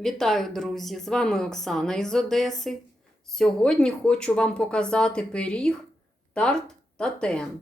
Вітаю, друзі! З вами Оксана із Одеси. Сьогодні хочу вам показати пиріг тарт та тен.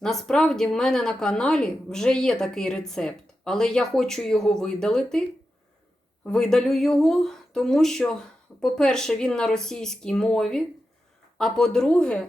Насправді, в мене на каналі вже є такий рецепт, але я хочу його видалити. Видалю його, тому що, по-перше, він на російській мові, а по-друге,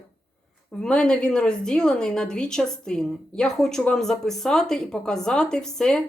в мене він розділений на дві частини. Я хочу вам записати і показати все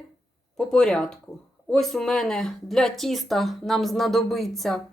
по порядку. Ось у мене для тіста нам знадобиться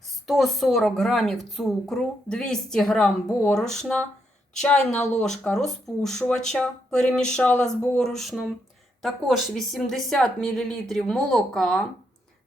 140 грамів цукру, 200 грам борошна, чайна ложка розпушувача перемішала з борошном, також 80 мл молока,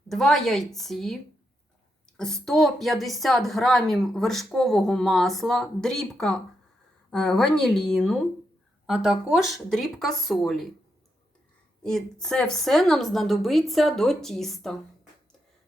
2 яйці, 150 грамів вершкового масла, дрібка е, ваніліну, а також дрібка солі. І це все нам знадобиться до тіста.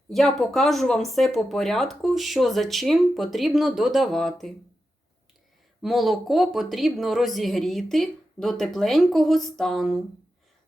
Я покажу вам все по порядку, що за чим потрібно додавати. Молоко потрібно розігріти до тепленького стану.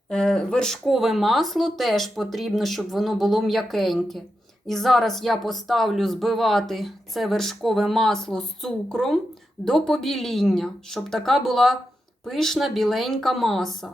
Е, Вершкове масло теж потрібно, щоб воно було м'якеньке. І зараз я поставлю збивати це вершкове масло з цукром до побіління, щоб така була пишна біленька маса.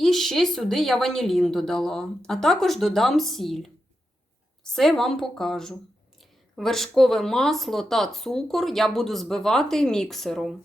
І ще сюди я ванілін додала, а також додам сіль. Все вам покажу. Вершкове масло та цукор я буду збивати міксером.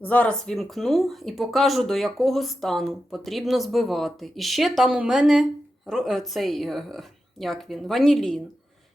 Зараз вімкну і покажу, до якого стану потрібно збивати. І ще там у мене е, цей, е, як він, ванілін.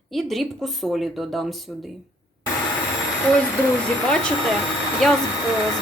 І дрібку солі додам сюди. Ось, друзі, бачите, я е,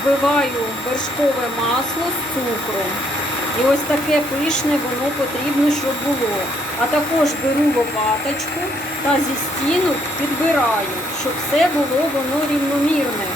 збиваю вершкове масло з цукром. І ось таке пишне воно потрібно, щоб було. А також беру лопаточку та зі стінок підбираю, щоб все було воно рівномірне.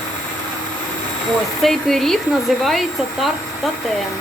Ось цей пиріг називається тарт татен.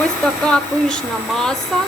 Ось така пишна маса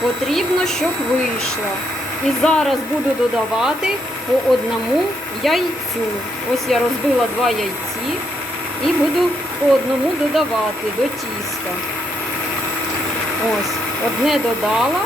потрібно, щоб вийшла. І зараз буду додавати по одному яйцю. Ось я розбила два яйці і буду по одному додавати до тіста. Ось, одне додала,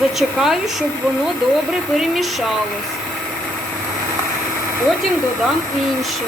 зачекаю, щоб воно добре перемішалось. Потім додам інше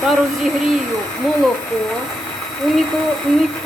та розігрію молоко у мікро,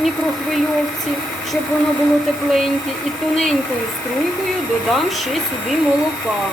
мікрохвильовці, щоб воно було тепленьке, і тоненькою струйкою додам ще сюди молока.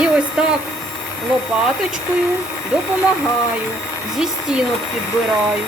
І ось так лопаточкою допомагаю, зі стінок підбираю.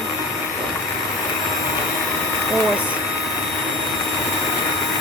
Ось.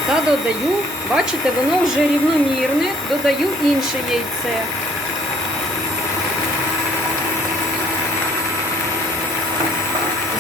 Та додаю, бачите, воно вже рівномірне, додаю інше яйце.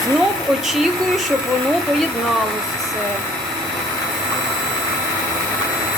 Знов очікую, щоб воно поєдналось все.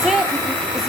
Це,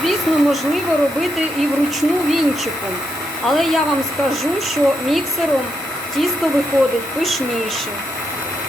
звісно, можливо робити і вручну вінчиком. Але я вам скажу, що міксером тісто виходить пишніше.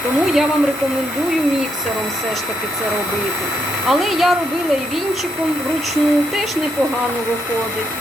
Тому я вам рекомендую міксером все ж таки це робити. Але я робила і вінчиком вручну, теж непогано виходить.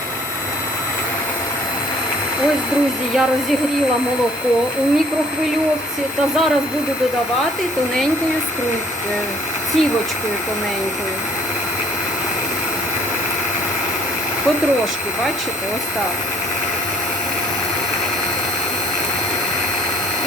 Ось, друзі, я розігріла молоко у мікрохвильовці та зараз буду додавати тоненькою струйкою, цівочкою тоненькою. Потрошки, бачите, ось так.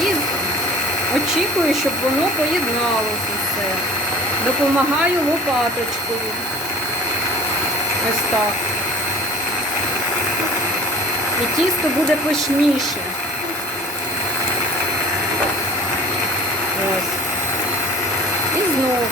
І очікую, щоб воно поєдналося все. Допомагаю лопаточкою. Ось так. І тісто буде пишніше. Ось. І знов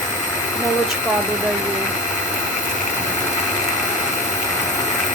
молочка додаю.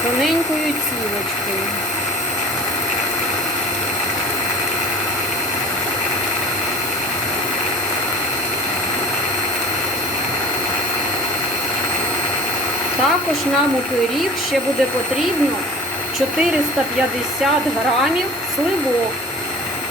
Тоненькою цілочкою. Також нам у пиріг ще буде потрібно 450 грамів сливок,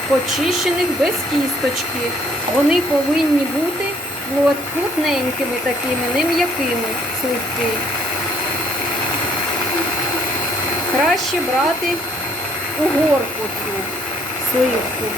почищених без кісточки. Вони повинні бути плотненькими такими, не м'якими сливки. Краще брати у горку цю сливку.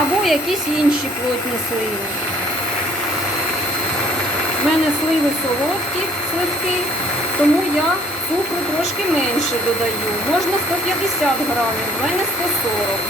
або якісь інші плотні сливи. У мене сливи солодкі, сливки, тому я цукру трошки менше додаю. Можна 150 грамів, у мене 140.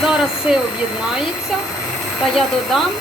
Зараз все об'єднається та я додам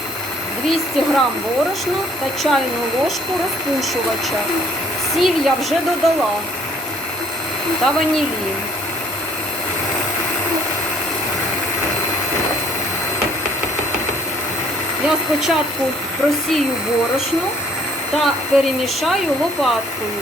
200 грам борошна та чайну ложку розпушувача. Сіль я вже додала та ванілін. Я спочатку просію борошно та перемішаю лопаткою,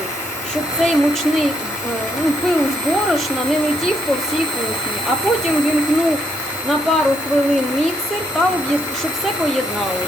щоб цей мучний е, ну, пил з борошна не летів по всій кухні, а потім вімкну на пару хвилин міксер, та щоб все поєдналося.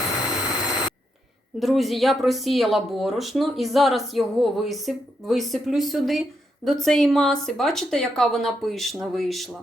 Друзі, я просіяла борошно і зараз його висип, висиплю сюди до цієї маси. Бачите, яка вона пишна вийшла?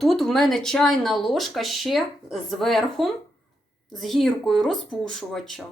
Тут в мене чайна ложка ще зверху з гіркою розпушувача.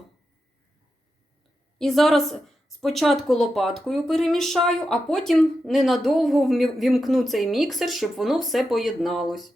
І зараз спочатку лопаткою перемішаю, а потім ненадовго вімкну цей міксер, щоб воно все поєдналось.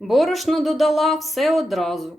Борошно додала все одразу.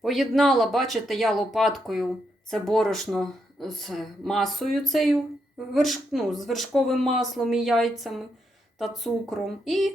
Поєднала, бачите, я лопаткою це борошно з масою цією, верш, ну, з вершковим маслом і яйцями та цукром. І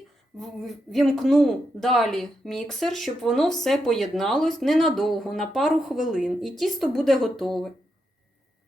вімкну далі міксер, щоб воно все поєдналось ненадовго, на пару хвилин. І тісто буде готове.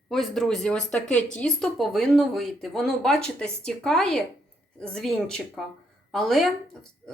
Ось, друзі, ось таке тісто повинно вийти. Воно, бачите, стікає з вінчика, але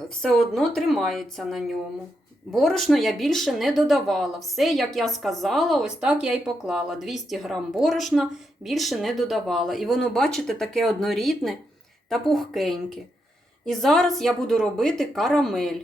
все одно тримається на ньому. Борошно я більше не додавала. Все, як я сказала, ось так я і поклала. 200 грам борошна більше не додавала. І воно, бачите, таке однорідне та пухкеньке. І зараз я буду робити карамель.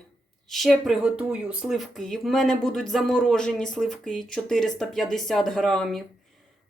Ще приготую сливки. В мене будуть заморожені сливки 450 грамів.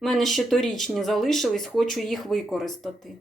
У мене ще торічні залишились, хочу їх використати.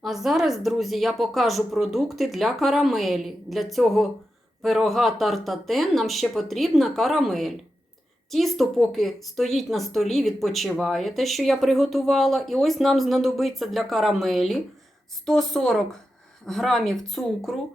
А зараз, друзі, я покажу продукти для карамелі. Для цього пирога тартатен нам ще потрібна карамель. Тісто, поки стоїть на столі, відпочиває те, що я приготувала. І ось нам знадобиться для карамелі 140 грамів цукру,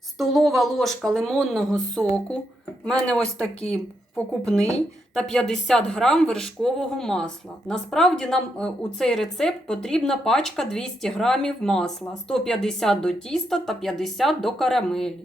столова ложка лимонного соку. У мене ось такий покупний та 50 грам вершкового масла. Насправді нам е, у цей рецепт потрібна пачка 200 грамів масла, 150 до тіста та 50 до карамелі.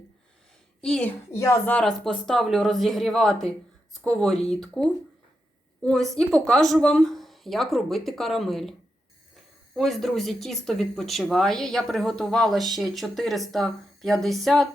І я зараз поставлю розігрівати сковорідку. Ось, і покажу вам, як робити карамель. Ось, друзі, тісто відпочиває. Я приготувала ще 450,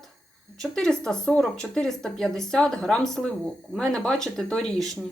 440-450 грам сливок. У мене, бачите, торішні.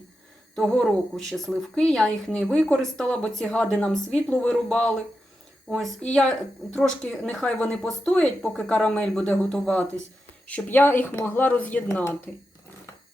Того року ще сливки. Я їх не використала, бо ці гади нам світло вирубали. Ось, і я трошки, нехай вони постоять, поки карамель буде готуватись, щоб я їх могла роз'єднати.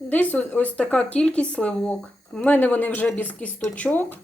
Десь ось, ось така кількість сливок. У мене вони вже без кісточок.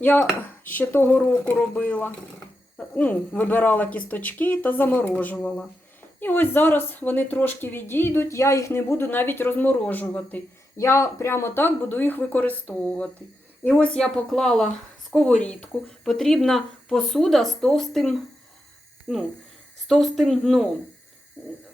Я ще того року робила. Ну, вибирала кісточки та заморожувала. І ось зараз вони трошки відійдуть, я їх не буду навіть розморожувати. Я прямо так буду їх використовувати. І ось я поклала сковорідку. Потрібна посуда з товстим, ну, з товстим дном.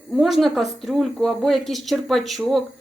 Можна кастрюльку або якийсь черпачок,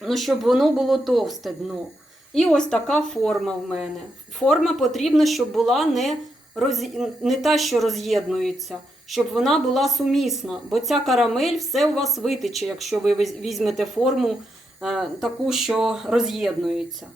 ну, щоб воно було товсте дно. І ось така форма в мене. Форма потрібна, щоб була не, роз... не та, що роз'єднується, щоб вона була сумісна. Бо ця карамель все у вас витече, якщо ви візьмете форму е, таку, що роз'єднується.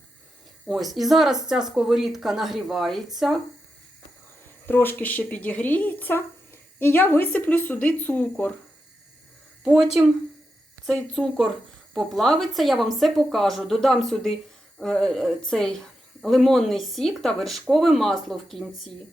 Ось. І зараз ця сковорідка нагрівається, трошки ще підігріється. І я висиплю сюди цукор. Потім цей цукор поплавиться, я вам все покажу. Додам сюди цей лимонний сік та вершкове масло в кінці.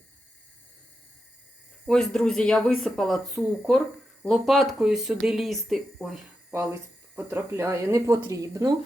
Ось, друзі, я висипала цукор. Лопаткою сюди лізти. Ой, палець потрапляє, не потрібно.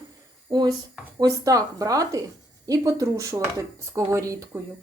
Ось, ось так брати і потрушувати сковорідкою.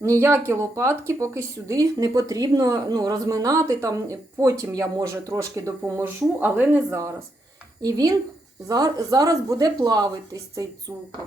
Ніякі лопатки поки сюди не потрібно ну, розминати. Там, потім я, може, трошки допоможу, але не зараз. І він зараз буде плавитись цей цукор.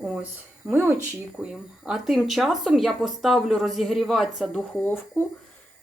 Ось, ми очікуємо. А тим часом я поставлю розігріватися духовку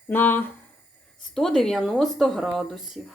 на 190 градусів.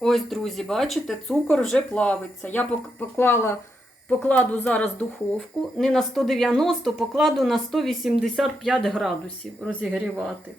Ось, друзі, бачите, цукор вже плавиться. Я поклала, покладу зараз духовку. Не на 190, покладу на 185 градусів розігрівати.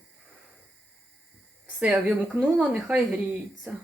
Все, вімкнула, нехай гріється.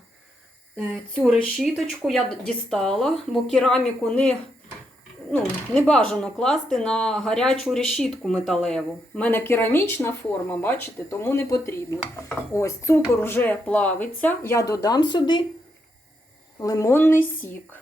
Е, Цю решіточку я дістала, бо кераміку не, ну, не бажано класти на гарячу решітку металеву. У мене керамічна форма, бачите, тому не потрібно. Ось, цукор вже плавиться. Я додам сюди лимонний сік.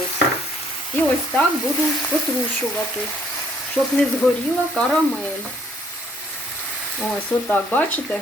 Ось. І ось так буду потрушувати, щоб не згоріла карамель. Ось, отак, бачите?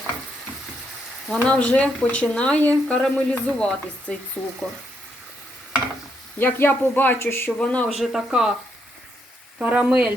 Вона вже починає карамелізуватись, цей цукор. Як я побачу, що вона вже така карамель,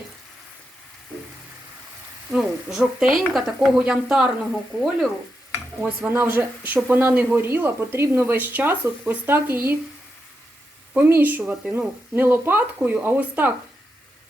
ну, жовтенька, такого янтарного кольору, ось вона вже, щоб вона не горіла, потрібно весь час от, ось так її помішувати. Ну, не лопаткою, а ось так.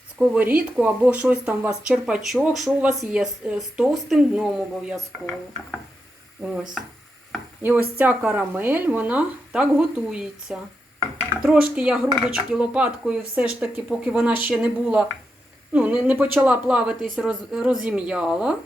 Сковорідку або щось там у вас, черпачок, що у вас є, з, з товстим дном обов'язково. Ось. І ось ця карамель, вона так готується. Трошки я грудочки лопаткою, все ж таки, поки вона ще не була, ну, не, не почала плавитись, роз, розім'яла.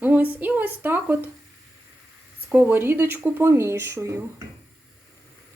Ось, і ось так от сковорідочку помішую.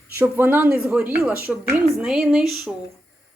Щоб вона не згоріла, щоб дим з неї не йшов.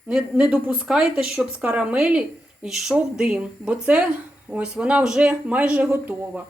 Не, не допускайте, щоб з карамелі йшов дим, бо це ось вона вже майже готова.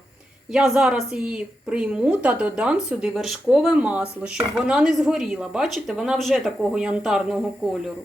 Я зараз її прийму та додам сюди вершкове масло, щоб вона не згоріла. Бачите, вона вже такого янтарного кольору.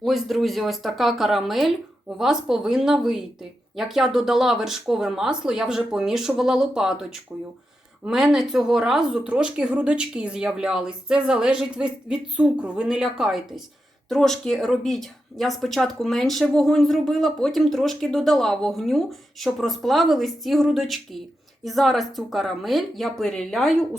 Ось, друзі, ось така карамель у вас повинна вийти. Як я додала вершкове масло, я вже помішувала лопаточкою. У мене цього разу трошки грудочки з'являлись. Це залежить від- цукру, ви не лякайтесь. Трошки робіть, я спочатку менше вогонь зробила, потім трошки додала вогню, щоб розплавились ці грудочки. І зараз цю карамель я переляю у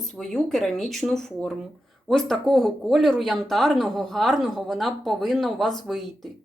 свою керамічну форму. Ось такого кольору янтарного, гарного вона повинна у вас вийти.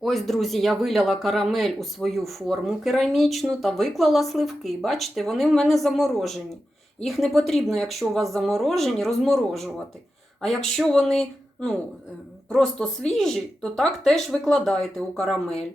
Ось, друзі, я виляла карамель у свою форму керамічну та виклала сливки. Бачите, вони в мене заморожені. Їх не потрібно, якщо у вас заморожені, розморожувати. А якщо вони ну, е, просто свіжі, то так теж викладайте у карамель.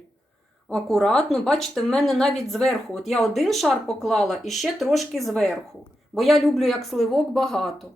Акуратно, бачите, в мене навіть зверху. От я один шар поклала і ще трошки зверху. Бо я люблю як сливок багато.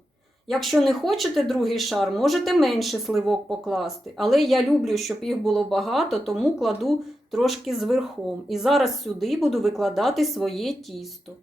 Якщо не хочете другий шар, можете менше сливок покласти. Але я люблю, щоб їх було багато, тому кладу трошки зверхом. І зараз сюди буду викладати своє тісто.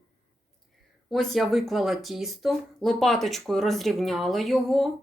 Ось я виклала тісто, лопаточкою розрівняла його.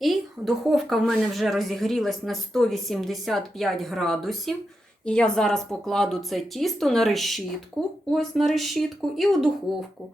І духовка в мене вже розігрілась на 185 градусів. І я зараз покладу це тісто на решітку, ось на решітку, і у духовку.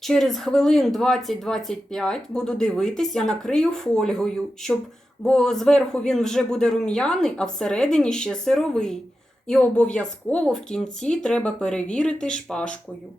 Через хвилин 20-25 буду дивитись, я накрию фольгою, щоб, бо зверху він вже буде рум'яний, а всередині ще сировий. І обов'язково в кінці треба перевірити шпажкою.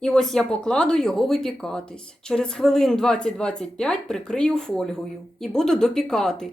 І ось я покладу його випікатись. Через хвилин 20-25 прикрию фольгою і буду допікати.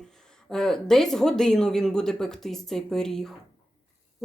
Е, Десь годину він буде пектись цей пиріг.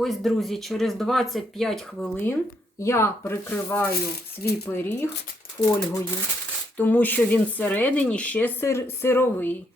Ось, друзі, через 25 хвилин я прикриваю свій пиріг фольгою, тому що він всередині ще сир, сировий.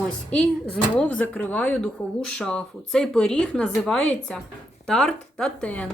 Ось, і знов закриваю духову шафу. Цей пиріг називається тарт татен.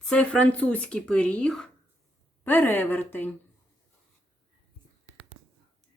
Це французький пиріг, перевертень.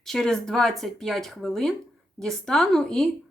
Через 25 хвилин дістану і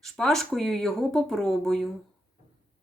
шпажкою його попробую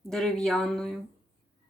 дерев'яною.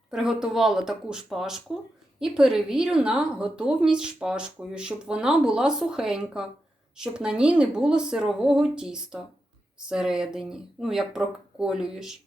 Приготувала таку шпажку і перевірю на готовність шпажкою, щоб вона була сухенька, щоб на ній не було сирового тіста всередині, ну, як проколюєш.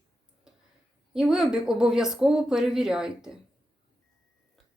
І ви обов'язково перевіряйте.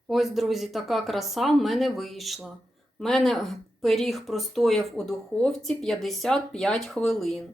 Ось, друзі, така краса в мене вийшла. У мене пиріг простояв у духовці 55 хвилин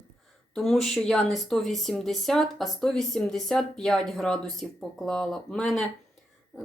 тому що я не 180, а 185 градусів поклала. У мене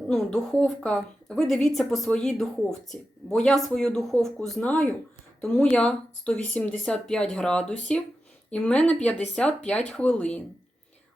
ну, духовка, ви дивіться по своїй духовці, бо я свою духовку знаю, тому я 185 градусів і в мене 55 хвилин.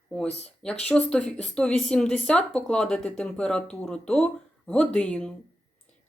Ось. Якщо 180 покладете температуру, то годину.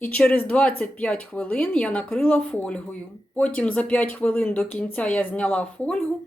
І через 25 хвилин я накрила фольгою. Потім за 5 хвилин до кінця я зняла фольгу,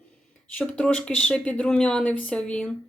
щоб трошки ще підрумянився він.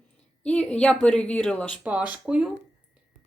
І я перевірила шпажкою.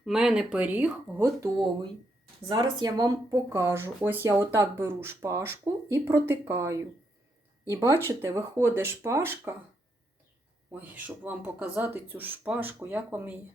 У мене пиріг готовий. Зараз я вам покажу. Ось я отак беру шпажку і протикаю. І бачите, виходить шпажка. Ой, щоб вам показати цю шпажку, як вам її.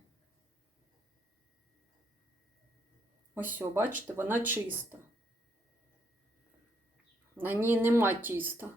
Ось, бачите, вона чиста. На ній нема тіста.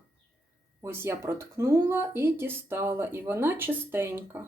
Ось я проткнула і дістала, і вона чистенька.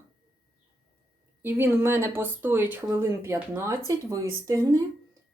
І він в мене постоїть хвилин 15, вистигне,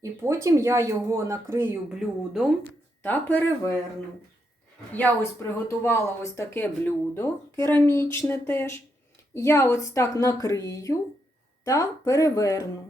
і потім я його накрию блюдом та переверну. Я ось приготувала ось таке блюдо керамічне теж. Я ось так накрию та переверну.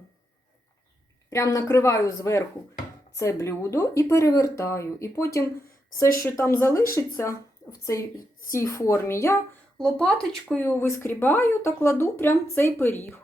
Прям накриваю зверху це блюдо і перевертаю. І потім все, що там залишиться в цій, цій формі, я лопаточкою вискрібаю та кладу прям цей пиріг.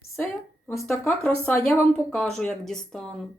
Все, ось така краса. Я вам покажу, як дістану.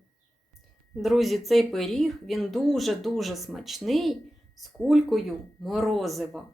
Друзі, цей пиріг, він дуже-дуже смачний з кулькою морозива.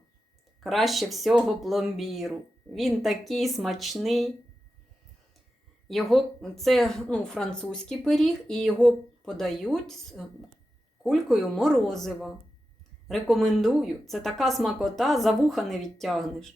Краще всього пломбіру. Він такий смачний. Його, це ну, французький пиріг, і його подають з кулькою морозива. Рекомендую. Це така смакота, за вуха не відтягнеш.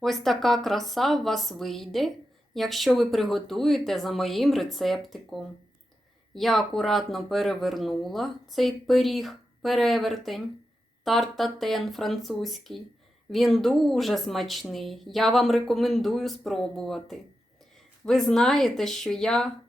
Ось така краса у вас вийде, якщо ви приготуєте за моїм рецептиком. Я акуратно перевернула цей пиріг, перевертень, тартатен французький. Він дуже смачний. Я вам рекомендую спробувати. Ви знаєте, що я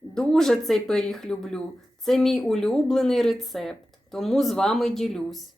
дуже цей пиріг люблю. Це мій улюблений рецепт, тому з вами ділюсь.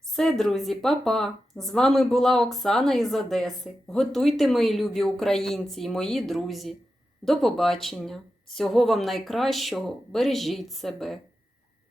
Все, друзі, па-па! З вами була Оксана із Одеси. Готуйте, мої любі українці і мої друзі. До побачення! Всього вам найкращого, бережіть себе!